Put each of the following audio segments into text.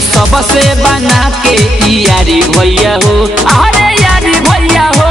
सबसे बना के यारी भैया हो। अरे यारी भैया हो।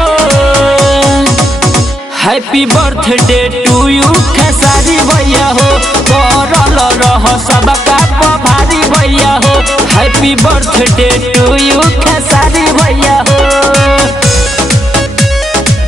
Happy birthday to you Khesari भैया हो। करल रह सबका भारी भैया हो। Happy birthday to you Khesari भैया हो।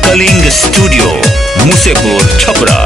कलिंग स्टूडियो, मुसेपुर, छपरा।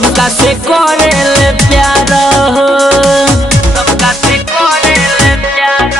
सबका से करे ले प्यार हो। सबका से करे ले प्यार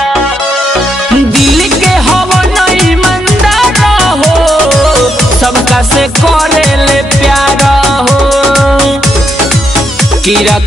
दिल के मंदार हो। सबका से करे ले प्यार हो।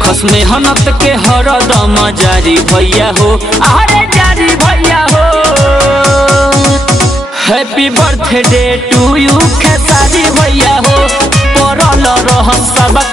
खस में हनत के हरदम जारी भैया हो। अरे जारी भैया हो। Happy birthday to you, Khesari भैया हो। पड़ल रह सबका हो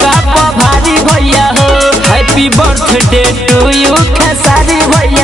happy birthday to you Khesari भैया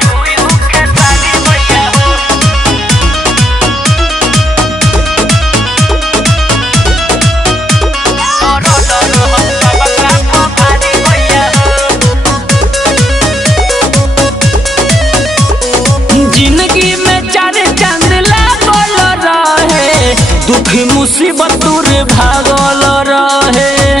दुख मुसीबत दूर भागल रहे।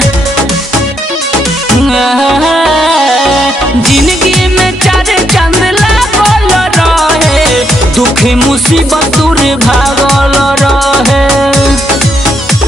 ज़िंदगी में चार चाँद लागल रहे। दुख मुसीबत दूर भागल रहे।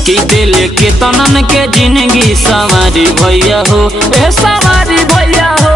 कि दिल के तनन के ज़िंदगी सवारी भैया हो, ए सवारी भैया हो।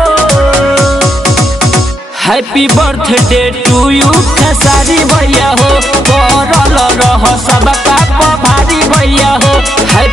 Happy birthday to you Khesari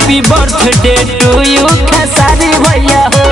happy birthday to you Khesari भैया हो